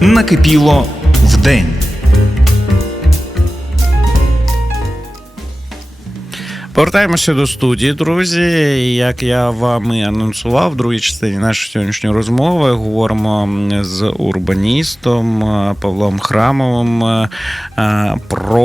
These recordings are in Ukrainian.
накипіло вдень. Повертаємося до студії, друзі. Як я вам і анонсував в другій частині нашої сьогоднішньої розмови, говоримо з урбаністом Павлом Храмовим е, про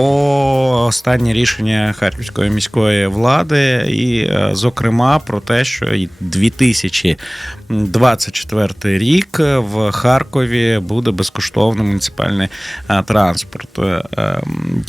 останні рішення Харківської міської влади, і, е, зокрема, про те, що 2024 рік в Харкові буде безкоштовний муніципальний е, транспорт. Е, е,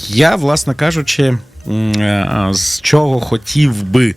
Я, власне кажучи. Е, з чого хотів би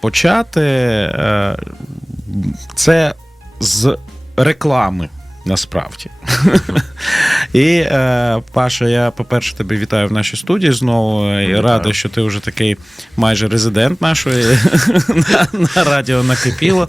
почати, е, це з реклами. Насправді. І е, Паша, я, по-перше, тебе вітаю в нашій студії знову. І радий, що ти вже такий майже резидент нашої на, на радіо накипіло.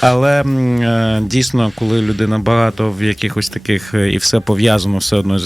Але е, дійсно, коли людина багато в якихось таких е, і все пов'язано все одно з,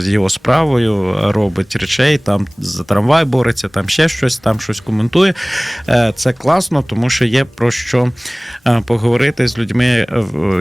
з його справою, робить речей, там за трамвай бореться, там ще щось, там щось коментує. Е, Це класно, тому що є про що поговорити з людьми,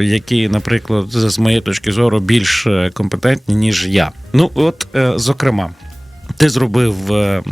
які, наприклад, з моєї точки зору, більш е, компетентні, ніж я. Ну, от, е, зокрема. Ти зробив е,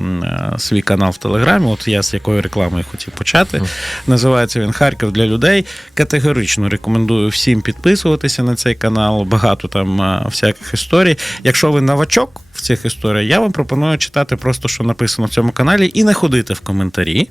свій канал в Телеграмі. От я з якою рекламою хотів почати. Називається він Харків для людей. Категорично рекомендую всім підписуватися на цей канал. Багато там всяких історій. Якщо ви новачок цих історіях, я вам пропоную читати просто, що написано в цьому каналі, і не ходити в коментарі.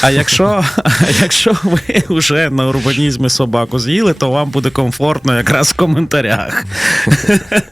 А якщо, якщо ви вже на урбанізмі собаку з'їли, то вам буде комфортно якраз в коментарях.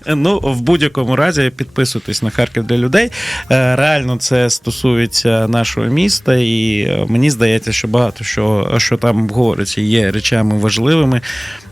Ну, в будь-якому разі підписуйтесь на Харків для людей. Е, Реально це стосується нашого міста, і е, мені здається, що багато що, що там обговорюється, є речами важливими.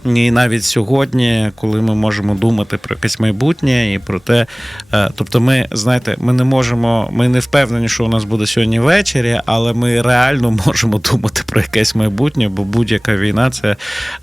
І навіть сьогодні, коли ми можемо думати про якесь майбутнє і про те, е, тобто, ми знаєте, ми не можемо, ми не впевнені, що у нас буде сьогодні ввечері, але ми реально можемо думати про якесь майбутнє, бо будь-яка війна це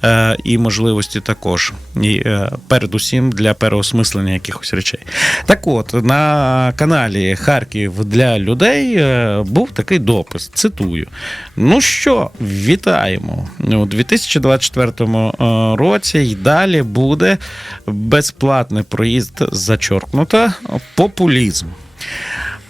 е, і можливості також. І е, передусім для переосмислення якихось речей. Так от, на каналі Харків для людей був такий допис. Цитую: Ну що, вітаємо у 2024 е, році і далі буде безплатний проїзд зачоркнуто популізм.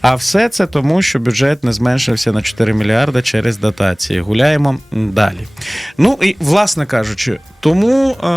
А все це тому, що бюджет не зменшився на 4 мільярди через дотації. Гуляємо далі. Ну і власне кажучи, тому е,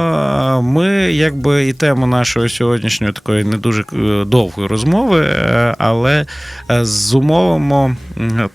ми якби і тему нашої сьогоднішньої такої не дуже е, довгої розмови, е, але е, зумовимо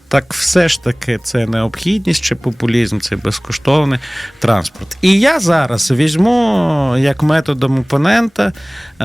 так, все ж таки, це необхідність чи популізм, це безкоштовний транспорт. І я зараз візьму як методом опонента,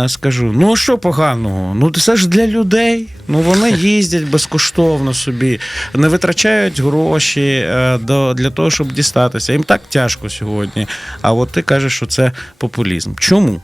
скажу: ну що поганого? Ну це ж для людей. Ну вони їздять безкоштовно собі, не витрачають гроші е, для того, щоб дістатися. Їм так тяжко сьогодні. А от ти кажеш, що це популізм. Чому?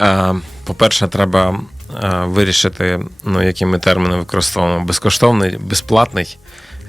Е, По-перше, треба е, вирішити, ну, які ми терміни використовуємо. Безкоштовний, безплатний.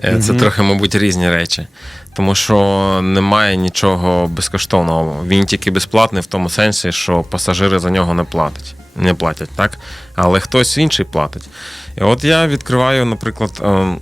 Це Мгм. трохи, мабуть, різні речі. Тому що немає нічого безкоштовного. Він тільки безплатний в тому сенсі, що пасажири за нього не платять. Не платять, так? Але хтось інший платить. І от я відкриваю, наприклад, ем,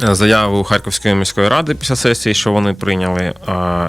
заяву Харківської міської ради після сесії, що вони прийняли.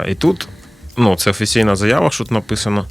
І тут, ну, це офіційна заява, що тут написано.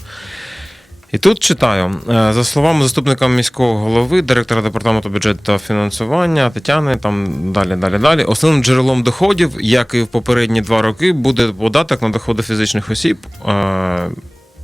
І тут читаю, Е, за словами заступника міського голови, директора департаменту бюджету та фінансування Тетяни, там далі, далі, далі. Основним джерелом доходів, як і в попередні два роки, буде податок на доходи фізичних осіб, е,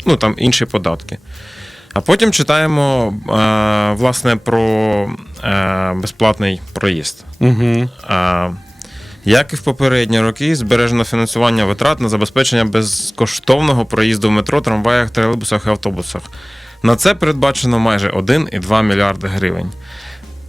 ну там інші податки. А потім читаємо е, власне про е, безплатний проїзд. Угу. Е, Як і в попередні роки, збережено фінансування витрат на забезпечення безкоштовного проїзду в метро, трамваях, тролейбусах і автобусах. На це передбачено майже 1,2 мільярди гривень.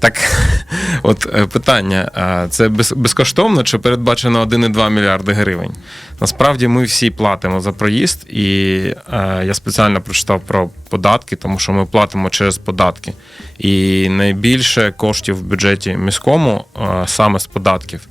Так, от е, питання: це безкоштовно чи передбачено 1,2 мільярди гривень? Насправді ми всі платимо за проїзд, і е, я спеціально прочитав про податки, тому що ми платимо через податки. І найбільше коштів в бюджеті міському е, саме з податків.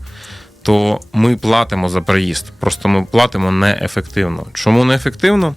То ми платимо за проїзд, просто ми платимо неефективно. Чому неефективно?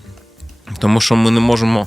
Тому що ми не можемо,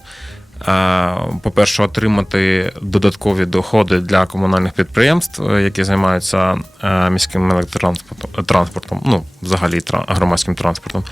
по-перше, отримати додаткові доходи для комунальних підприємств, е, які займаються е, міським електротранспортом, ну, взагалі громадським транспортом.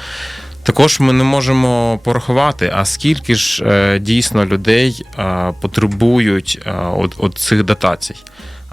Також ми не можемо порахувати, а скільки ж е, дійсно людей е, потребують е, от, от цих дотацій.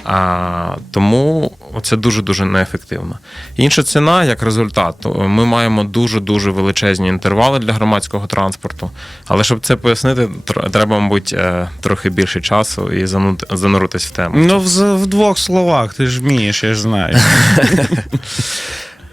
А, тому це дуже-дуже неефективно. Інша ціна, як результат, ми маємо дуже-дуже величезні інтервали для громадського транспорту. Але щоб це пояснити, треба, мабуть, е, трохи більше часу і зануритись в тему. Ну, в, в двох словах, ти ж вмієш, я ж знаю.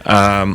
Е,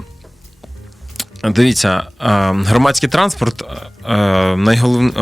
Дивіться, е, громадський транспорт е,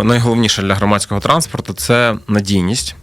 найголовніше для громадського транспорту це надійність.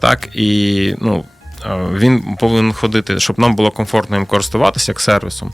Так, і ну, він повинен ходити, щоб нам було комфортно їм користуватися як сервісом.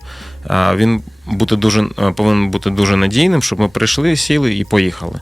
е, Він бути дуже, е, повинен бути дуже надійним, щоб ми прийшли, сіли і поїхали.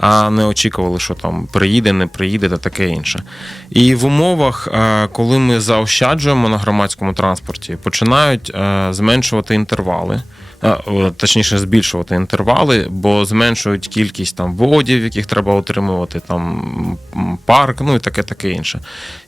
А не очікували, що там приїде, не приїде та таке інше. І в умовах, е, коли ми заощаджуємо на громадському транспорті, починають е, зменшувати інтервали. е, Точніше, збільшувати інтервали, бо зменшують кількість там водів, яких треба отримувати, там парк, ну і таке таке інше.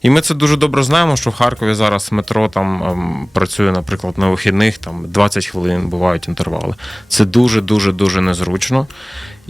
І ми це дуже добре знаємо, що в Харкові зараз метро там ем, працює, наприклад, на вихідних, там 20 хвилин бувають інтервали. Це дуже дуже дуже незручно.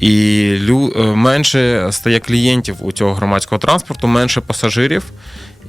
І е, менше стає клієнтів у цього громадського транспорту, менше пасажирів.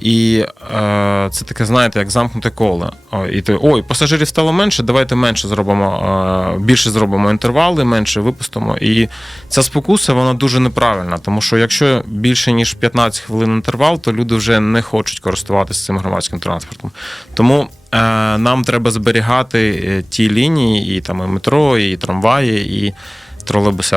І е, це таке, знаєте, як замкнуте коло. І ти, ой, пасажирів стало менше, давайте менше зробимо, е, більше зробимо інтервали, менше випустимо. І ця спокуса вона дуже неправильна, тому що якщо більше ніж 15 хвилин інтервал, то люди вже не хочуть користуватися цим громадським транспортом. Тому е, нам треба зберігати е, ті лінії, і там і метро, і трамваї, і тролейбуси,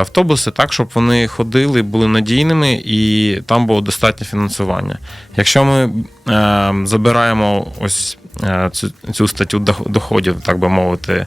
автобуси, так, щоб вони ходили, були надійними і там було достатнє фінансування. Якщо ми е, забираємо ось е, цю, цю статтю доходів, так би мовити,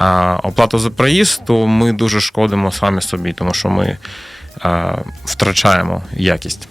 е, оплату за проїзд, то ми дуже шкодимо самі собі, тому що ми е, втрачаємо якість.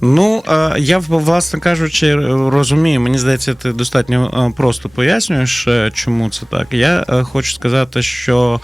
Ну, е, я власне кажучи, розумію. Мені здається, ти достатньо е, просто пояснюєш, е, чому це так. Я е, хочу сказати, що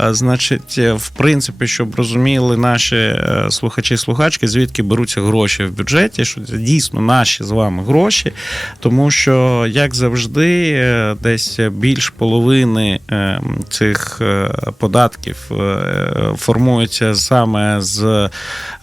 е, значить, е, в принципі, щоб розуміли наші е, слухачі і слухачки, звідки беруться гроші в бюджеті, що це дійсно наші з вами гроші, тому що, як завжди, е, десь більш половини е, цих е, податків е, формується саме з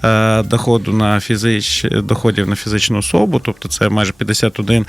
е, доходу на фізич... доходів на фізичну особу, тобто це майже 51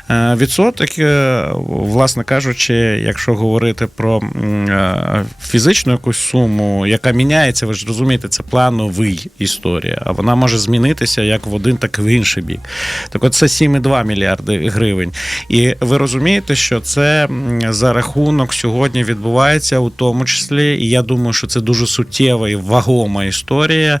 е, відсоток. Е, Власне кажучи, якщо говорити про е, фізичну якусь суму, яка міняється, ви ж розумієте, це плановий історія, а вона може змінитися як в один, так і в інший бік. Так от це 7,2 мільярди гривень. І ви розумієте, що це за рахунок сьогодні відбувається у тому числі, і я думаю, що це дуже суттєва і вагома історія,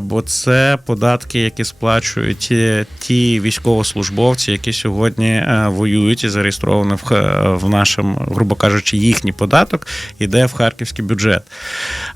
бо це податки, які сплачують ті, ті військовослужбовці, які сьогодні е, воюють і зареєстровані в, в нашому, грубо кажучи, їхній податок іде в харківський бюджет.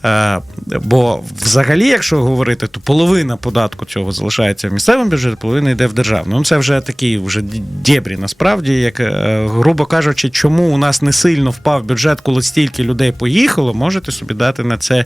Е, Бо взагалі, якщо говорити, то половина податку цього залишається в місцевому бюджеті, половина йде в державний. Ну це вже такі вже дєбрі, насправді, як е, грубо кажучи, чому у нас не сильно впав бюджет, коли стільки людей поїхало, можете собі дати на це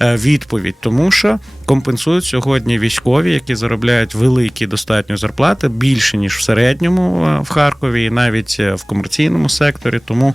е, відповідь, тому що компенсують сьогодні військові, які заробляють великі достатньо зарплати, більше ніж в середньому е, в Харкові, і навіть е, в комерційному секторі. Тому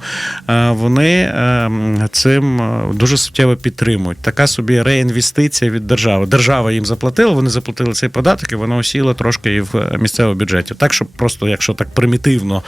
е, вони е, цим дуже суттєво підтримують. Така собі реінвестиція від держави. Держава їм заплатила, вони заплатили цей податок, і воно осіло трошки і в місцевому бюджеті. Так, щоб просто, якщо так примітивно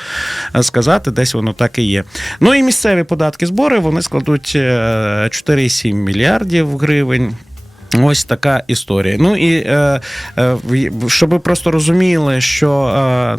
сказати, десь воно так і є. Ну і місцеві податки збори вони складуть е, 4,7 мільярдів гривень. Ось така історія. Ну і е, е, щоб ви просто розуміли, що е, е,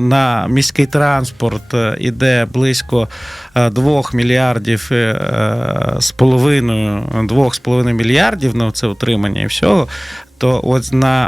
на міський транспорт е, іде близько е, 2 мільярдів е, е, з половиною, 2,5 мільярдів на це утримання і всього. То от на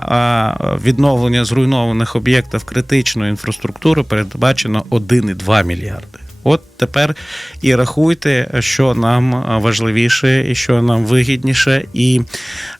е, відновлення зруйнованих об'єктів критичної інфраструктури передбачено 1,2 мільярди. От тепер і рахуйте, що нам важливіше і що нам вигідніше. І...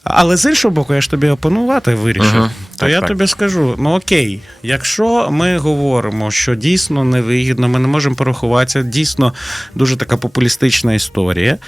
Але з іншого боку, я ж тобі опанувати вирішив. Угу. То так, я так. тобі скажу: ну окей, якщо ми говоримо, що дійсно невигідно, ми не можемо порахуватися, дійсно дуже така популістична історія.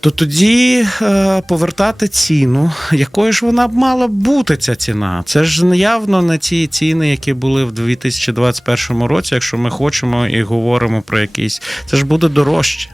То тоді е, повертати ціну, якою ж вона б мала бути ця ціна. Це ж явно не ті ціни, які були в 2021 році, якщо ми хочемо і говоримо про якісь. Це ж буде дорожче.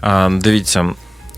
А, дивіться,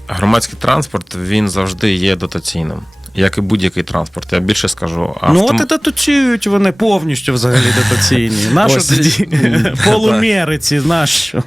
громадський транспорт він завжди є дотаційним. Як і будь-який транспорт. Я більше скажу. Ну, от і дотацюють вони повністю взагалі дотаційні. Нащо Ось. тоді полумери ці, нащо?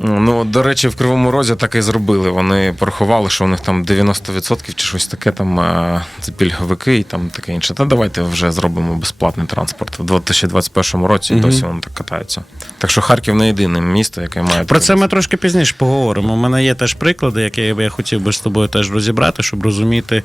Ну, до речі, в Кривому Розі так і зробили. Вони порахували, що у них там 90% чи щось таке, там е, це пільговики і там таке інше. Та давайте вже зробимо безплатний транспорт. В 2021 році і досі вони так катаються. Так що Харків не єдине місто, яке має Про це ми трошки пізніше поговоримо. У мене є теж приклади, які я хотів би з тобою теж розібрати, щоб розуміти,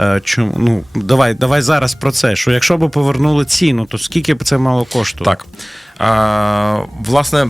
е, чому. Ну, давай, давай зараз про це. Що якщо б повернули ціну, то скільки б це мало коштувати? Так. А, власне,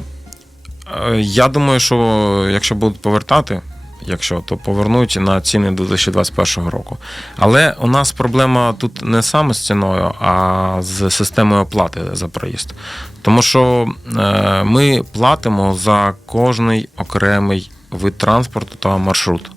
я думаю, що якщо будуть повертати, якщо, то повернуть на ціни 2021 року. Але у нас проблема тут не саме з ціною, а з системою оплати за проїзд. Тому що е, ми платимо за кожний окремий вид транспорту та маршрут.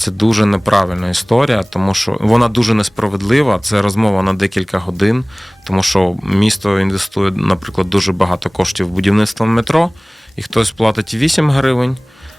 Це дуже неправильна історія, тому що вона дуже несправедлива. Це розмова на декілька годин, тому що місто інвестує, наприклад, дуже багато коштів в будівництво метро, і хтось платить 8 гривень,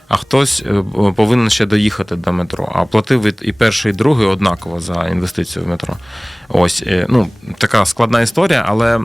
а хтось е, повинен ще доїхати до метро. А платив і- перший, і другий однаково за інвестицію в метро. Ось е, ну така складна історія, але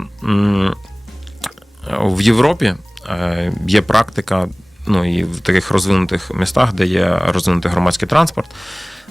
в Європі е, є практика, ну і в таких розвинутих містах, де є розвинутий громадський транспорт,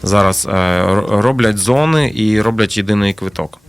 зараз е, роблять зони і роблять єдиний квиток.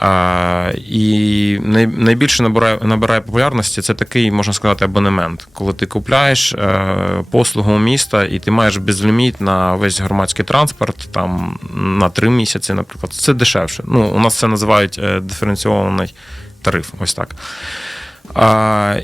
А, і найбільше набирає, набирає популярності це такий, можна сказати, абонемент, коли ти купляєш е, послугу міста і ти маєш безліміт на весь громадський транспорт, там на три місяці, наприклад. Це дешевше. Ну, у нас це називають е, диференційований тариф. Ось так.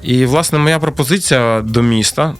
І, власне, моя пропозиція до міста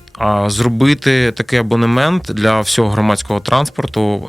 зробити такий абонемент для всього громадського транспорту,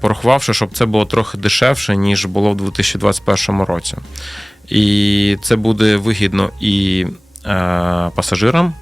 порахувавши, щоб це було трохи дешевше, ніж було в 2021 році. І це буде вигідно і е, пасажирам,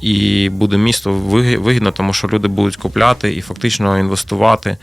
і буде місто вигідно, тому що люди будуть купляти і фактично інвестувати.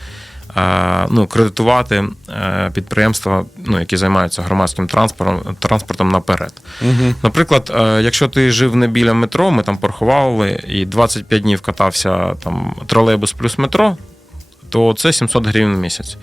Е, Ну, кредитувати е, підприємства, ну, які займаються громадським транспортом, транспортом наперед. Угу. Наприклад, е, якщо ти жив не біля метро, ми там порахували і 25 днів катався там тролейбус плюс метро, то це 700 гривень в місяць.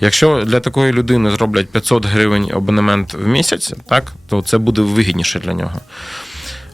Якщо для такої людини зроблять 500 гривень абонемент в місяць, так, то це буде вигідніше для нього.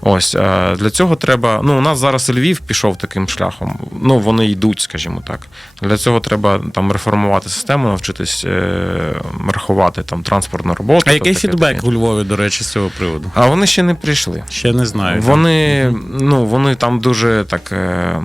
Ось е, для цього треба. Ну, у нас зараз Львів пішов таким шляхом. Ну, вони йдуть, скажімо так. Для цього треба там реформувати систему, навчитись е, рахувати там транспортну роботу. А який таке, фідбек таке. у Львові, до речі, з цього приводу? А вони ще не прийшли. Ще не знаю. Вони, ну, вони там дуже так. е,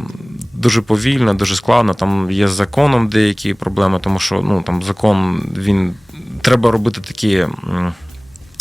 Дуже повільно, дуже складно. Там є з законом деякі проблеми, тому що ну там закон він треба робити такі,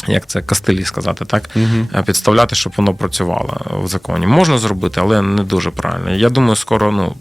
як це кастелі сказати, так. Е, підставляти, щоб воно працювало в законі. Можна зробити, але не дуже правильно. Я думаю, скоро ну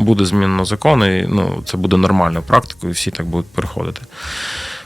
буде змінено закон, і ну це буде нормальною практикою, і всі так будуть переходити.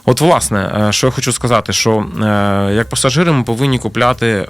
От, власне, е, що я хочу сказати, що е, як пасажири ми повинні купляти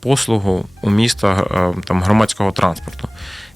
послугу у міста там, громадського транспорту.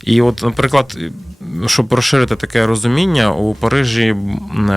І от, наприклад, щоб розширити таке розуміння, у Парижі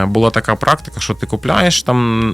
була така практика, що ти купляєш там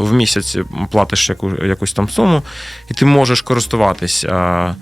в місяць платиш яку, якусь там суму, і ти можеш користуватись. е,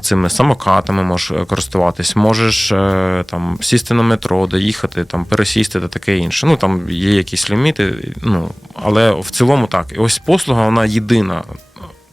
Цими самокатами можеш користуватись, можеш е, там сісти на метро, доїхати, там пересісти та таке інше. Ну там є якісь ліміти, ну але в цілому так. І ось послуга, вона єдина.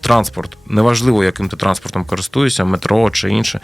Транспорт, неважливо, яким ти транспортом користуєшся, метро чи інше.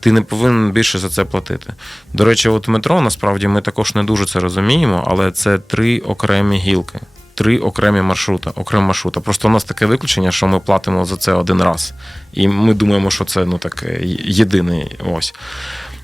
Ти не повинен більше за це платити. До речі, от метро насправді ми також не дуже це розуміємо, але це три окремі гілки, три окремі маршрути, окремі маршрути. Просто у нас таке виключення, що ми платимо за це один раз. І ми думаємо, що це ну так єдиний ось.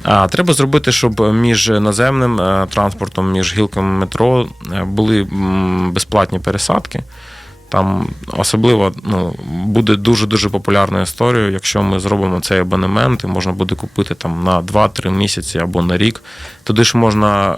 А треба зробити, щоб між наземним е, транспортом, між гілками метро е, були безплатні пересадки. Там особливо ну, буде дуже-дуже популярною історією, якщо ми зробимо цей абонемент, і можна буде купити там на 2-3 місяці або на рік. Туди ж можна.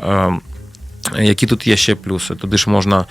Е, які тут є ще плюси? Туди ж можна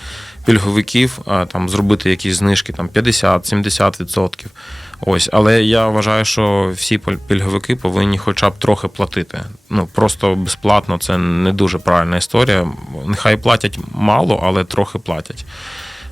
пільговиків е, там зробити якісь знижки там 50-70%. Ось, але я вважаю, що всі пільговики повинні хоча б трохи платити. Ну просто безплатно це не дуже правильна історія. Нехай платять мало, але трохи платять.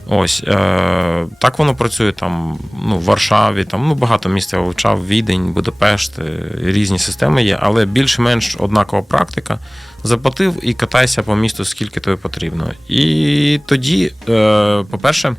Ось е, так воно працює там ну, в Варшаві, там ну, багато міст я вивчав, Відень, Будапешт, е, різні системи є, але більш-менш однакова практика. Заплатив і катайся по місту, скільки тобі потрібно. І тоді, е, по-перше,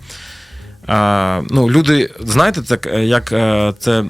е, ну, люди, знаєте, це е, як е, це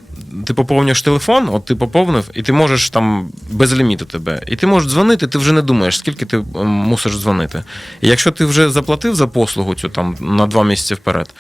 ти поповнюєш телефон, от ти поповнив, і ти можеш там без ліміту тебе. І ти можеш дзвонити, ти вже не думаєш, скільки ти мусиш дзвонити. І якщо ти вже заплатив за послугу цю там на два місяці вперед,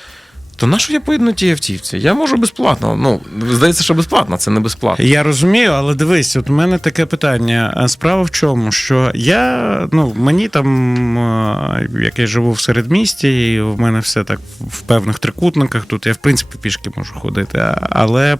то на що я поїду на тій автівці? Я можу безплатно. Ну, здається, що безплатно, це не безплатно. Я розумію, але дивись, от у мене таке питання. Справа в чому? Що я, ну, мені там, е, як я живу в середмісті, і в мене все так в певних трикутниках. Тут я, в принципі, пішки можу ходити. Але е,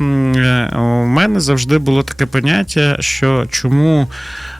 у мене завжди було таке поняття, що чому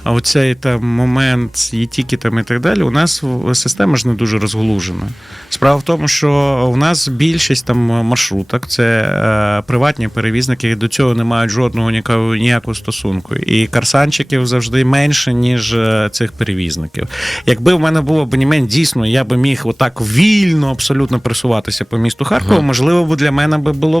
оцей там момент з є-тікетами і так далі, у нас система ж не дуже розголужена. Справа в тому, що у нас більшість там маршруток це е, приватні перевізники, до цього не мають жодного ніякого, ніякого стосунку. І карсанчиків завжди менше, ніж е, цих перевізників. Якби в мене був абонімент, дійсно, я би міг отак вільно абсолютно пересуватися по місту Харкова, Ага. можливо, б для мене би було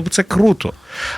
б це круто.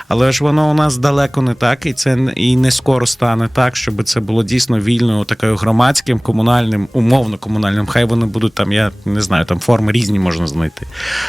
Але ж воно у нас далеко не так, і це і не скоро стане так, щоб це було дійсно вільно, такою громадським, комунальним, умовно комунальним. Хай вони будуть там, я не знаю, там форми різні можна знайти.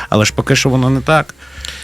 Але ж поки що воно не так.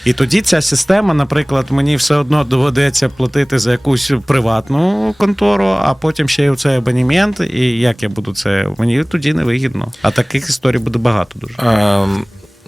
І тоді ця система, наприклад, мені все одно доведеться платити за якусь приватну контору, а потім ще й оцей абонімент. І як я буду це? Мені тоді не вигідно. А таких історій буде багато дуже. Ем,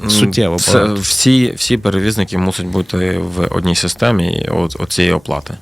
Суттєво Це, всі, всі перевізники мусять бути в одній системі оцієї оплати.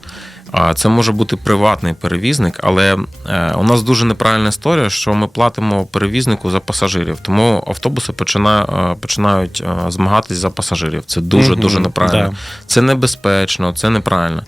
А це може бути приватний перевізник, але е, у нас дуже неправильна історія, що ми платимо перевізнику за пасажирів. Тому автобуси е, починають е, змагатись за пасажирів. Це дуже дуже неправильно. да. Це небезпечно, це неправильно.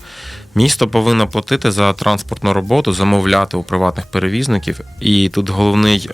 Місто повинно платити за транспортну роботу, замовляти у приватних перевізників. І тут головний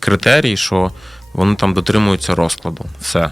критерій, що вони там дотримуються розкладу. Все.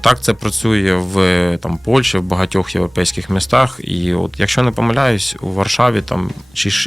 Так це працює в там, Польщі, в багатьох європейських містах. І от, якщо не помиляюсь, у Варшаві там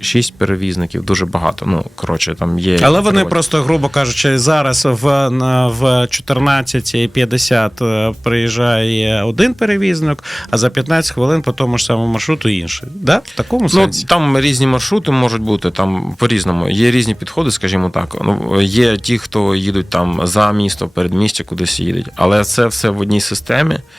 шість перевізників, дуже багато. Ну, коротше, там є. Але вони просто, грубо кажучи, зараз в, в 14.50 е, приїжджає один перевізник, а за 15 хвилин по тому ж самому маршруту інший. Да? В такому Ну, сенсі. там різні маршрути можуть бути там по-різному. Є різні підходи, скажімо так. Ну, є ті, хто їдуть там за місто, передмістя, кудись їдуть. Але це все в одній системі.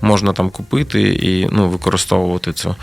Можна там купити і ну, використовувати це.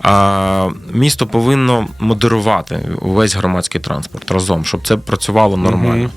А місто повинно модерувати увесь громадський транспорт разом, щоб це працювало нормально. Мгм.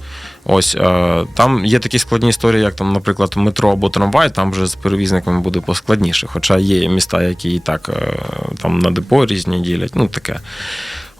Ось е, там є такі складні історії, як там, наприклад, метро або трамвай, там вже з перевізниками буде поскладніше. Хоча є міста, які і так е, там на депо різні ділять, ну таке.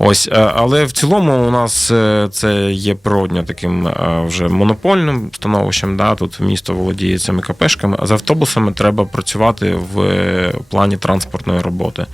Ось, е, але в цілому у нас е, це є природньо таким е, вже монопольним становищем. Да? Тут місто володіє цими капешками, а з автобусами треба працювати в плані транспортної роботи.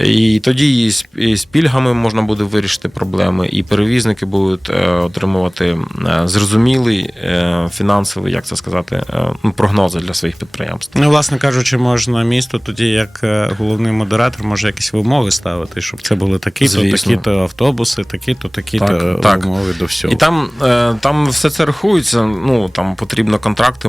І тоді і з, і з пільгами можна буде вирішити проблеми, і перевізники будуть е, отримувати е, зрозумілий е, фінансовий, як це сказати, е, ну, прогнози для своїх підприємств. Ну, власне кажучи, можна місто тоді, як головний модератор, може якісь вимоги ставити, щоб це були такі-то, такі-то автобуси, такі-то, такі-то Так, так. до всього. І там, е, там все це рахується. Ну там потрібно контракти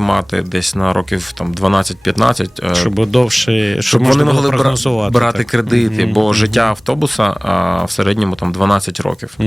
мати десь на років там 12-15. е, щоб довше, щоб, щоб вони могли бра- брати так. Мгм, бо життя автобуса а, в середньому там 12 років.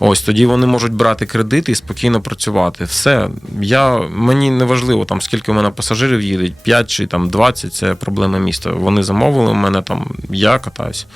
Ось тоді вони можуть брати кредити і спокійно працювати. Все. Я, мені не важливо, там, скільки у мене пасажирів їдуть, 5 чи там 20 це проблема міста. Вони замовили у мене там, я катаюсь.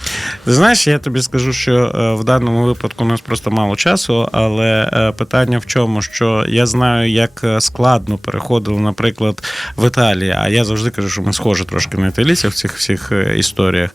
Ти знаєш, я тобі скажу, що е, в даному випадку у нас просто мало часу, але е, питання в чому, що я знаю, як е, складно переходили, наприклад, в Італії, а я завжди кажу, що ми схожі трошки на італійців в цих всіх історіях.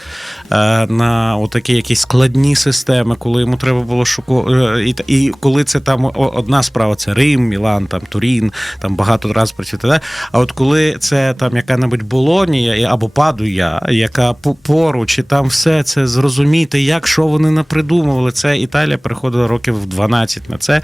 Е, На отакі якісь складні системи, коли йому треба було шукати. І, і коли це там одна справа, це Рим, Мілан, там Турін, там багато транспортів. та. А от коли це там яка-небудь Болонія або Падуя, яка поруч, і там все це зрозуміти, як що вони напридумували. Це Італія переходила років в 12 на це.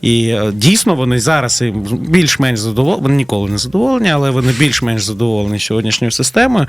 І е, дійсно вони зараз більш-менш задоволені, вони ніколи не задоволені, але вони більш-менш задоволені сьогоднішньою системою.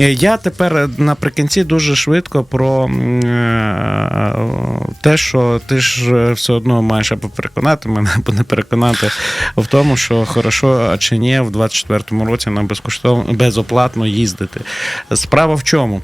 Е, Я тепер е, наприкінці дуже швидко. Швидко про е, те, що ти ж е, все одно маєш або переконати мене, або не переконати в тому, що хорошо чи ні, в 24-му році нам безкоштовно безоплатно їздити. Справа в чому?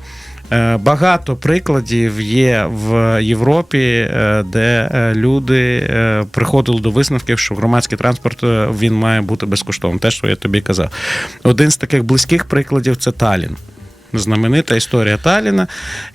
Е, Багато прикладів є в Європі, е, де е, люди е, приходили до висновків, що громадський транспорт е, він має бути безкоштовним. Те, що я тобі казав. Один з таких близьких прикладів це Талін. Знаменита історія Таліна.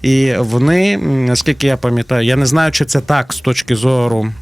І вони, наскільки я пам'ятаю, я не знаю, чи це так з точки зору.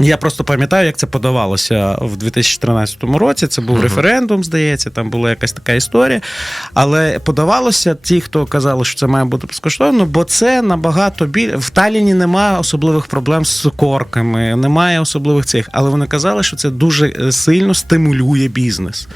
Я просто пам'ятаю, як це подавалося в 2013 році. Це був Мгм. референдум, здається, там була якась така історія. Але подавалося ті, хто казали, що це має бути безкоштовно, бо це набагато більше. В Таліні немає особливих проблем з корками, немає особливих цих. Але вони казали, що це дуже е, сильно стимулює бізнес.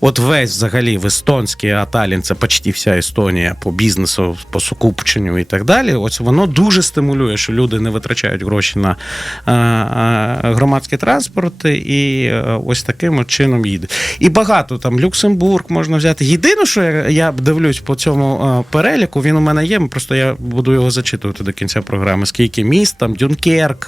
От весь взагалі в естонській, а Талін це почти вся Естонія по бізнесу, по сукупченню і так далі. Ось воно дуже стимулює, що люди не витрачають гроші на а, а, громадський транспорт і е, ось таким чином їде. І багато там Люксембург можна взяти. Єдине, що я, дивлюсь по цьому е, переліку, він у мене є. Просто я буду його зачитувати до кінця програми. Скільки міст, там Дюнкерк,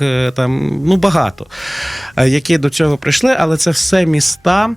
е, там ну багато, які до цього прийшли, але це все міста.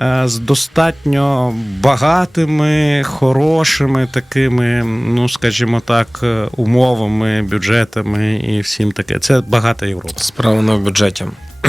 Е, З достатньо багатими, хорошими такими, ну скажімо так, е, умовами, бюджетами і всім таке. Це багата Європа. Справа не в бюджеті.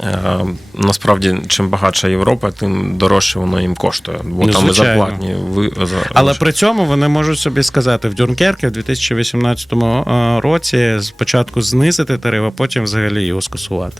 Е, Насправді, чим багатша Європа, тим дорожче воно їм коштує. Бо Ну, там зарплатні ви Але при цьому вони можуть собі сказати в Дюнкерке в 2018 е, році спочатку знизити тариф, а потім взагалі його скасувати.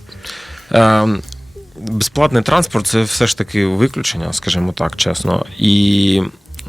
Безплатний транспорт це все ж таки виключення, скажімо так, чесно. І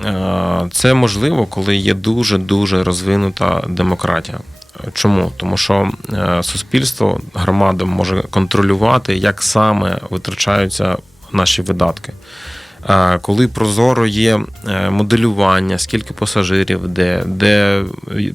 е, це можливо, коли є дуже дуже розвинута демократія. Чому? Тому що е, суспільство, громада може контролювати, як саме витрачаються наші видатки. Е, Коли прозоро є моделювання, скільки пасажирів, де, де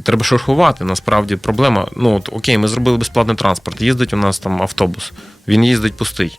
треба шурхувати, насправді проблема. Ну, от, окей, ми зробили безплатний транспорт. Їздить у нас там автобус, він їздить пустий.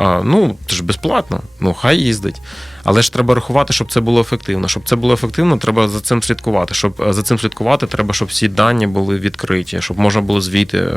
Ну, це ж безплатно, ну хай їздить. Але ж треба рахувати, щоб це було ефективно. Щоб це було ефективно, треба за цим слідкувати. Щоб е, за цим слідкувати, треба, щоб всі дані були відкриті, щоб можна було звіти е,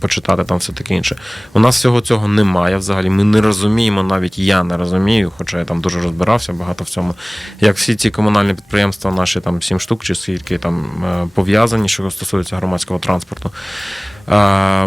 почитати там все таке інше. У нас всього цього немає взагалі. Ми не розуміємо, навіть я не розумію, хоча я там дуже розбирався багато в цьому. Як всі ці комунальні підприємства, наші там сім штук, чи скільки там е, пов'язані, що стосується громадського транспорту.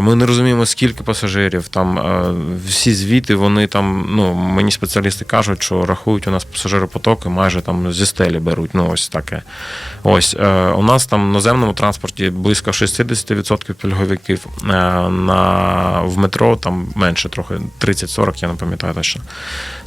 Ми не розуміємо, скільки пасажирів. Там всі звіти, вони там, ну мені спеціалісти кажуть, що рахують у нас пасажиропотоки, майже там зі стелі беруть. Ну ось таке. Ось е, у нас там в наземному транспорті близько 60% пільговиків. е, На в метро там менше трохи 30-40, я не пам'ятаю точно.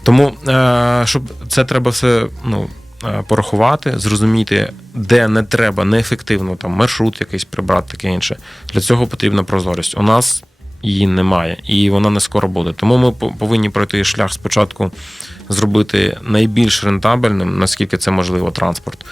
Тому е, щоб це треба все ну, порахувати, зрозуміти, де не треба неефективно там маршрут якийсь прибрати, таке інше. Для цього потрібна прозорість. У нас її немає, і вона не скоро буде. Тому ми повинні пройти шлях спочатку зробити найбільш рентабельним, наскільки це можливо, транспорт.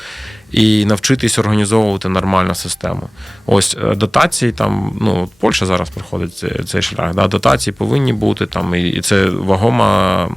І навчитись організовувати нормальну систему. Ось е, дотації там, ну Польща зараз проходить цей, шлях. Да, дотації повинні бути там, і, це вагома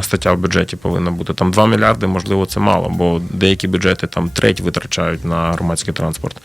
стаття в бюджеті повинна бути. Там 2 мільярди, можливо, це мало, бо деякі бюджети там треть витрачають на громадський транспорт.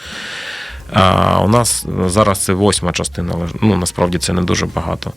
А у нас зараз це восьма частина, ну насправді це не дуже багато.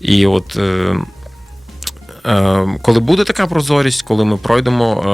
І от. Е, Е, Коли буде така прозорість, коли ми пройдемо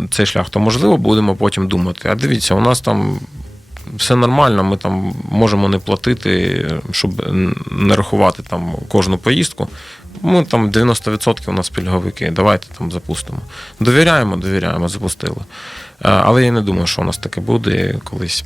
е, цей шлях, то можливо будемо потім думати. А дивіться, у нас там все нормально, ми там можемо не платити, щоб не рахувати там кожну поїздку. Ми там 90% у нас пільговики. Давайте там запустимо. Довіряємо, довіряємо, запустили. Е, Але я не думаю, що у нас таке буде колись.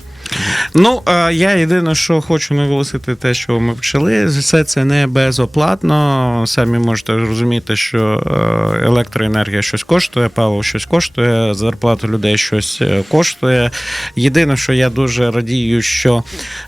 Ну, я єдине, що хочу наголосити, те, що ми почали, все це не безоплатно. Самі можете розуміти, що е, електроенергія щось коштує, паливо щось коштує, зарплата людей щось е, коштує. Єдине, що я дуже радію, що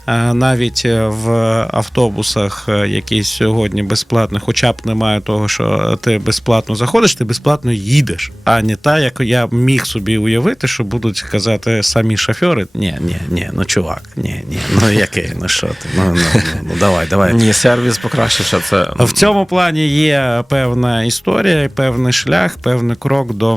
е, навіть в автобусах, які сьогодні безплатно, хоча б немає того, що ти безплатно заходиш, ти безплатно їдеш, а не та, як я міг собі уявити, що будуть казати самі шофери. Ні, ні, ні, ну чувак, ні, ні, ну який, ну що ти? Ну, ну, ну, давай, давай. Ні, сервіс покращився. Це В цьому плані є певна історія, певний шлях, певний крок до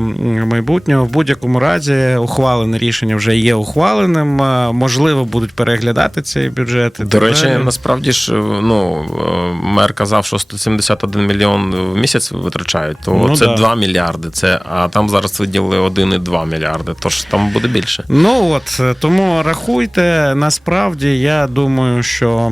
майбутнього. В будь-якому разі ухвалене рішення вже є ухваленим. Можливо, будуть переглядати цей бюджет. До речі, далі. насправді ж ну е, мер казав, що 171 мільйон в місяць витрачають, то Ну, це да. 2 мільярди. Це а там зараз виділили 1,2 мільярди. Тож там буде більше. Ну от е, тому рахуйте. Насправді я думаю, що е,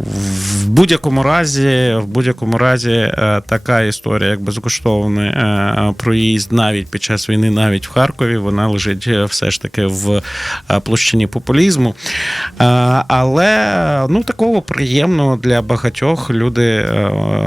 в будь-якому разі, в будь-якому разі, е, така історія, як безкоштовний е, проїзд, навіть під час війни, навіть в Харкові, вона лежить все ж таки в площині популізму. Але ну такого приємного для багатьох люди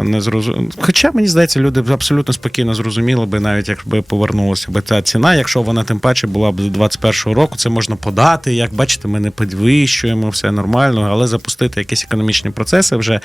не зрозуміли. Хоча мені здається, люди абсолютно спокійно зрозуміли би, навіть якби повернулася би ця ціна, якщо вона тим паче була б до 21-го року, це можна подати. Як бачите, ми не підвищуємо, все нормально, але запустити якісь економічні процеси вже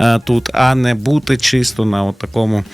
е, тут, а не бути чисто на от такому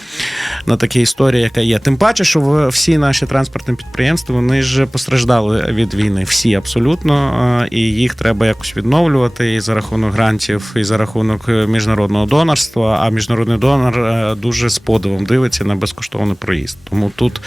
на такій історії, яка є. Тим паче, що всі наші транспортні підприємства вони ж постраждали від війни. Всі абсолютно, е, і їх треба якось відновлювати і за рахунок грантів, і за рахунок е, міжнародного донорства. А міжнародний донор дуже з подивом дивиться на безкоштовний проїзд. Тому тут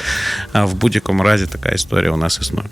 в будь-якому разі така історія у нас існує.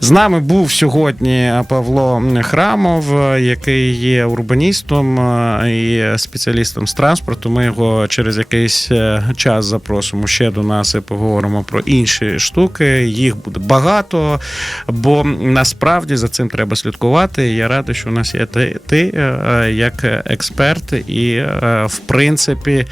З нами був сьогодні Павло Храмов, який є урбаністом е, і спеціалістом з транспорту. Ми його через якийсь е, час запросимо ще до нас і поговоримо про інші штуки. Їх буде багато, бо насправді за цим треба слідкувати. Я радий, що у нас є ти, ти е, як експерт, і в принципі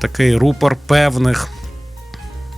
такий рупор певних.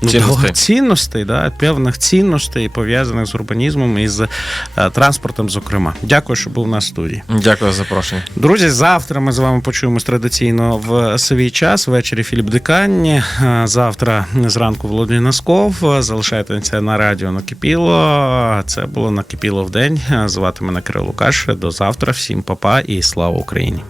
Ну, Цінностей. цінностей, да, певних цінностей, пов'язаних з урбанізмом і з е, транспортом, зокрема. Дякую, що був у нас в студії. Дякую за запрошення. Друзі, завтра ми з вами почуємось традиційно в свій час. Ввечері Філіп Диканні. Е, Завтра зранку Володимир Носков. Залишайтеся на радіо Накипіло. Це було Накипіло в день. Звати мене Кирило Лукаш. До завтра. Всім папа і слава Україні.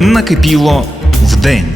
Накипіло в день.